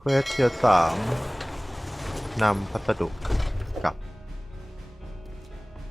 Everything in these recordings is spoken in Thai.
เควสเทียร์สามนำพัสดุกลับ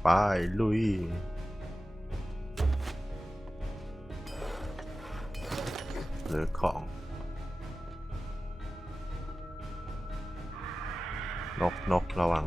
ไปลุย หรือของนกนกระวัง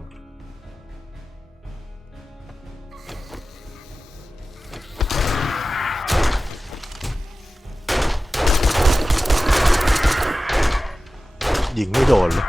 ยิงไม่โดนเลย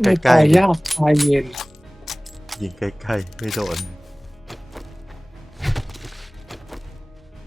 ไม่ใกล้ตายๆยากตายเย็น ยิงใกล้ๆไม่โดน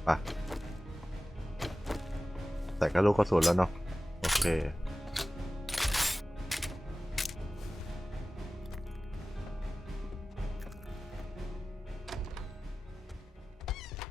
ปะแต่ก็ลูกกระสุนแล้วเนาะโอเค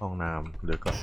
ห้องน้ำหรือก่อน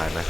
ายไหม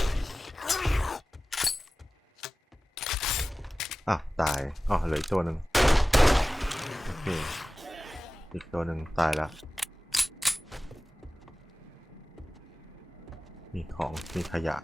อ้าวตายอ๋อเหลืออีกตัวหนึ่งโอเคอีกตัวหนึ่งตายแล้วมีของมีขยะ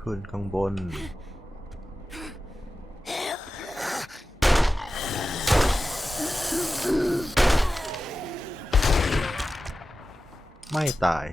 ขึ้นข้างบน ไม่ตาย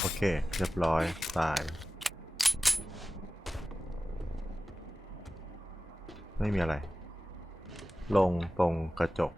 โอเค เรียบร้อยตาย ไม่มีอะไร ลงตรงกระจก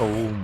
ตูม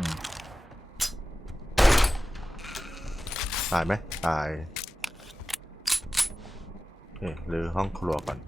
ตายไหมตาย โอเคหรือห้องครัวก่อน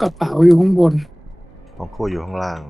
กระเป๋าอยู่ข้างบน ห้องครัวอยู่ข้างล่าง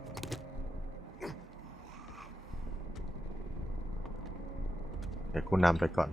เดี๋ยวกูนำไปก่อน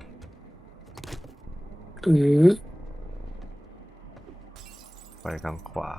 หรือไปทางขวา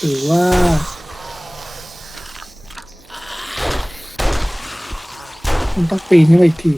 หรือว่ามันต้องปีนขึ้นไปอีกที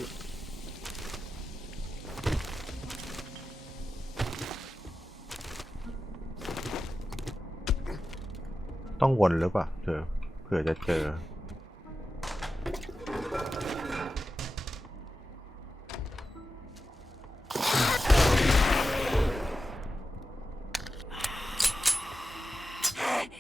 ต้องวนหรือเปล่าเผื่อเผื่อจะเจอ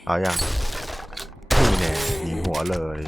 เอาอย่างนี่แน่ยิงหัวเลย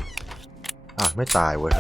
อะ ไม่ตายเว้ย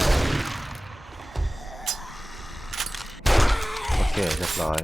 โอเค เรียบร้อย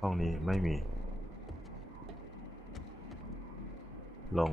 ห้องนี้ไม่มี ลง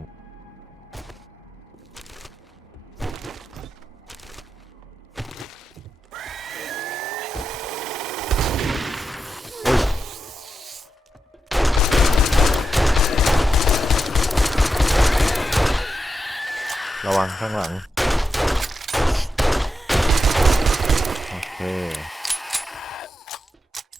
ข้างหลัง โอเค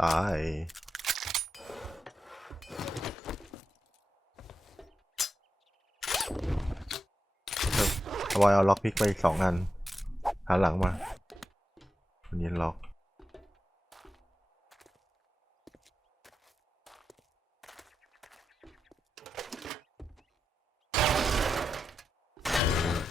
ตายเอาไว้เอาล็อกพิกไปอีกสองอัน หาหลังมาอันนี้ล็อก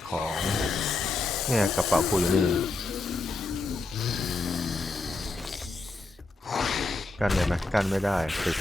ของ เนี่ยกระเป๋ากูอยู่นี่กันเลยไหมกันไม่ได้ติด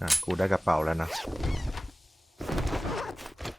อะกูได้กระเป๋าแล้วนะ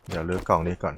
เดี๋ยวลื้อกล่องนี้ก่อน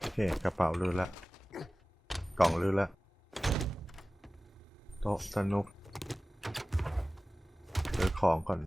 โอเค กระเป๋าลื้อละ กล่องลื้อละ โต๊ะสนุกหรือของก่อน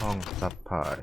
ห้องซับพาย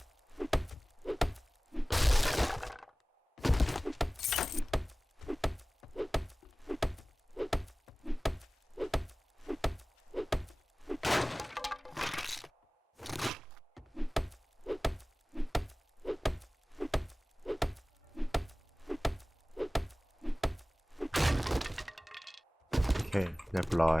เคเรียบร้อย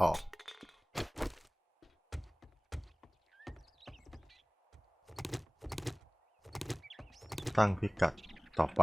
ออก ตั้งพิกัดต่อไป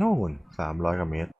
นู่นสามร้อยกว่าเมตร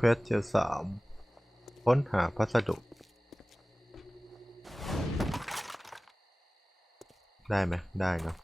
เควสเจอสามค้นหาพัสดุ ได้ไหมได้เนอะ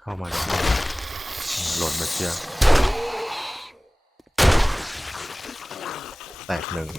เข้ามาหล่นมาเชียร์ แตกหนึ่งต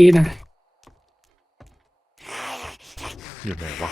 ีหน่อยอยู่ไหนวะ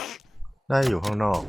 น่าจะอยู่ข้างนอก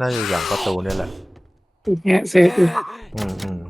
น่าจะอยู่หลังประตูเนี่ยแหละถูกแงะเซฟอยู่อืมอืม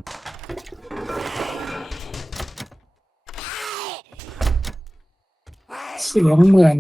เสียงเหมือน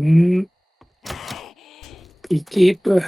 ผีกรีดด้วย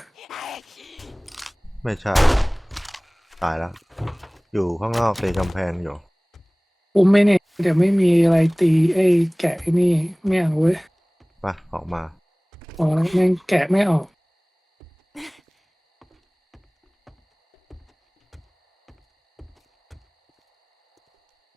ไม่ใช่ ตายแล้ว อยู่ข้างนอกตีกำแพงอยู่ผมไม่เนี่ยเดี๋ยวไม่มีอะไรตีไอ้แกะไอ้นี่ไม่เอาเว้ยปะออกมาพอแล้วแม่งแกะไม่ออก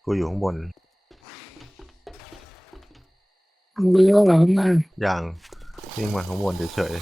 กูอยู่ข้างบน เลื้อเราข้างล่างอย่างวิ่งมาข้างบนเฉย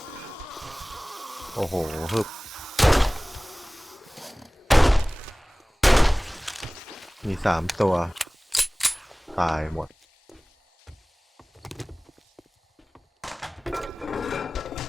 ๆ โอ้โหฮึบมีสามตัว ตายหมด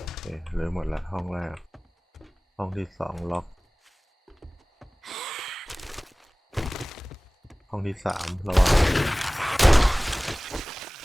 โอเคเหลือหมดละห้องแรก ห้องที่สองล็อก ห้องที่สามระวัง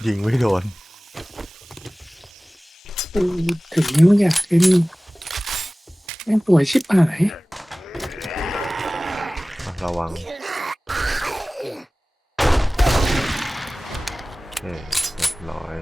ยิงไม่โดนกูถึงนิ้วอยากไอ้นี่แม่งป่วยชิบหายอะระวังโอเคเรียบร้อย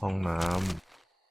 ห้องน้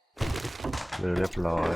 ำหรือเรียบร้อย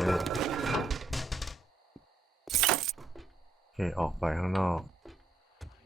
โอเคออกไปข้างนอก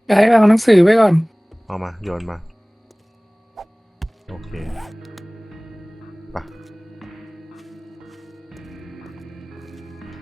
ย้ายเอาหนังสือไว้ก่อน เอามา โยนมา โอเคไปะ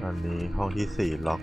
อันนี้ห้องที่สี่ล็อก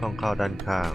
ห้องเข้าด้านข้าง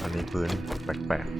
อันนี้พื้นแปลกๆ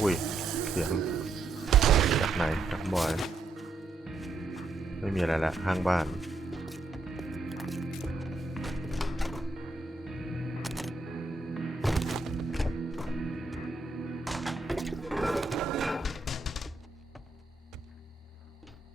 อุ้ย เสียง ไหนจากบอย ไม่มีอะไรละข้างบ้าน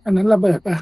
อันนั้นระเบิดป่ะ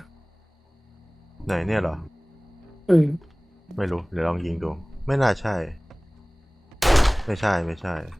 ไหนเนี่ยเหรอ เออ ไม่รู้ เดี๋ยวลองยิงดู ไม่น่าใช่ ไม่ใช่ไม่ใช่ปะ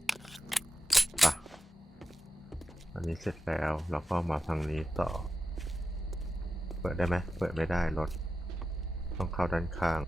อันนี้เสร็จแล้วเราก็มาทางนี้ต่อ เปิดได้ไหมเปิดไม่ได้รถ ต้องเข้าด้านข้าง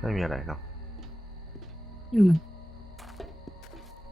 ไม่มีอะไรเนาะอืม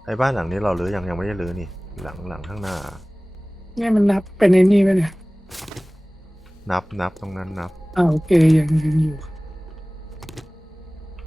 ไอ้บ้านหลังนี้เรารื้อยังยังไม่ได้รื้อนี่ หลังหลังข้างหน้า เนี่ยมันนับเป็นไอ้นี่ไหมเนี่ย นับนับตรงนั้นนับ อ่าโอเคยังยังอยู่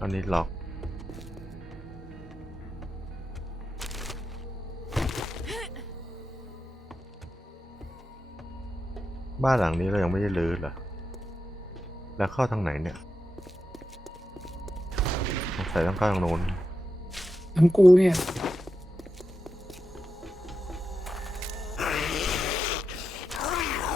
อันนี้ล็อกบ้านหลังนี้เรายังไม่ได้รื้อเหรอ แล้วเข้าทางไหนเนี่ยสงสัยต้องเข้าทางโน้นทั้งกูเนี่ย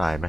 ตายไหม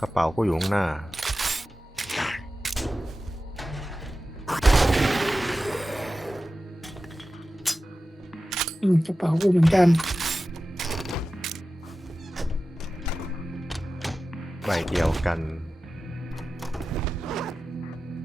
กระเป๋าก็อยู่ข้างหน้า อืมกระเป๋ากูเหมือนกัน ใบเดียวกัน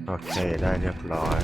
โอเค ได้เรียบร้อย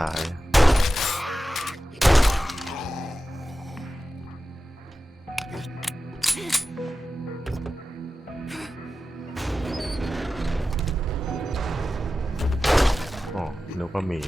ตาย อ๋อนึกว่ามี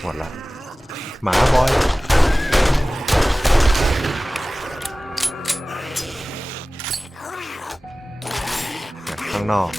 หมดละหมาบอย ข้างนอก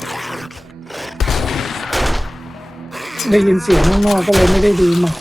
ได้ยินเสียงข้างนอกก็เลยไม่ได้ดูหมา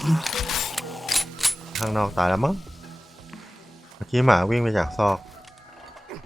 ข้างนอกตายแล้วมั้ง เมื่อกี้หมาวิ่งไปจากซอก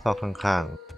ซอกข้างๆ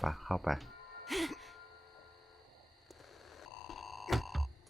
ไปะเข้าไป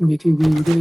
มีทีวีด้วย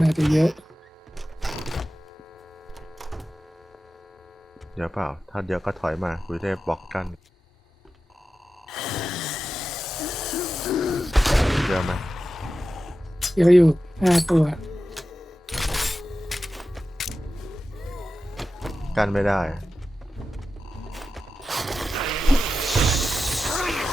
น่าจะเยอะ เดี๋ยวเปล่า ถ้าเดี๋ยวก็ถอยมาคุยได้บล็อกกันเยอะไหมเยอะอยู่ห้าตัว กันไม่ได้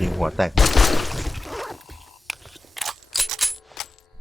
ยิงหัวแตก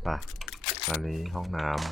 ปะอันนี้ห้องน้ำ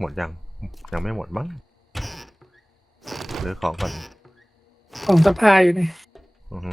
หมดยัง ยังไม่หมดมั้งหรือของก่อนของสะพายอยู่นี่อือฮึ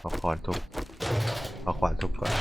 เอาขอนทุบเอาขวานทุบก่อน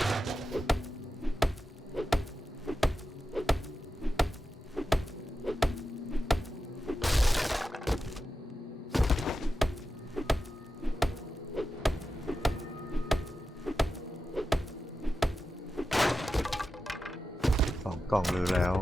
กล่องลือแล้ว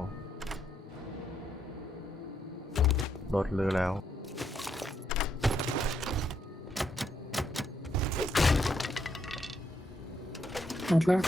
รถลือแล้ว หมดแล้ว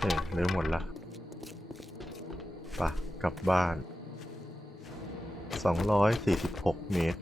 เอ๊ะลืมหมดละปะกลับบ้าน 246 เมตร